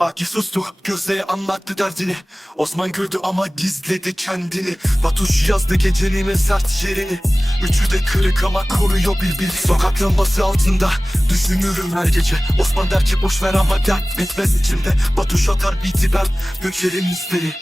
Akif sustu Gözde'ye anlattı derdini. Osman gördü ama gizledi kendini. Batuş yazdı gecenin en sert yerini. Üçü de kırık ama koruyor birbirini. Sokak lambası altında Düşünürüm her gece. Osman der ki boş ver ama dert bitmez içimde. Batuş atar biti ben Gökerim izleri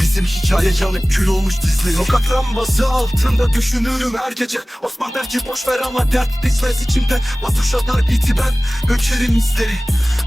Bizim hikaye yanıp kül olmuş dizleri Sokak lambası altında düşünürüm her gece. Osman der ki boş ver ama dert bitmez içimde. Batuş atar biti ben Gökerim izleri.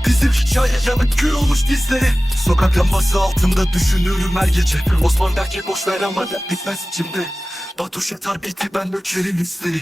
Bizim hikaye yanıp kül olmuş dizleri. Sokak lambası altında düşünürüm her gece. Osman der ki boş ver ama dert bitmez içimde. Batuş atar biti ben dökerim izleri.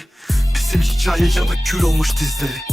Bizim hikaye yanıp kül olmuş dizleri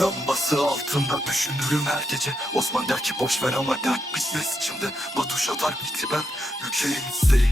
lambası altında düşünürüm her gece. Osman der ki boş ver ama dert bitmez içimde. Batuş atar biti ben Gökçe'nin izleri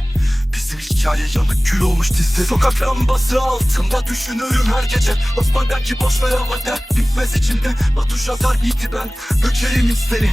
Bizim hikaye yanık kül olmuş dizleri. Sokak lambası altında düşünürüm her gece. Osman der ki boş ver ama dert bitmez içimde. Batuş atar biti ben Gökçe'nin izleri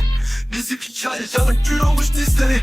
Bizim hikaye yanık kül olmuş dizleri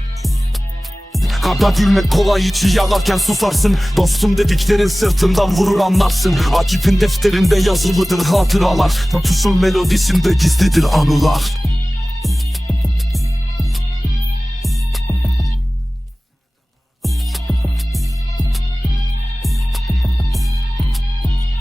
Kalpten gülmek kolay içi yanarken susarsın. Dostum dediklerin sırtından vurur anlarsın. Akif'in defterinde yazılıdır hatıralar? Tatuşun melodisinde gizlidir anılar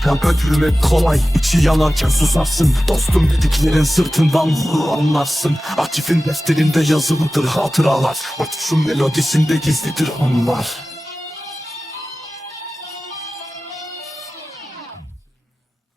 Kanka gülmek kolay içi yanarken susarsın. Dostum dediklerin sırtından vurur anlarsın. Akif'in defterinde yazılıdır hatıralar. Atışın melodisinde gizlidir anılar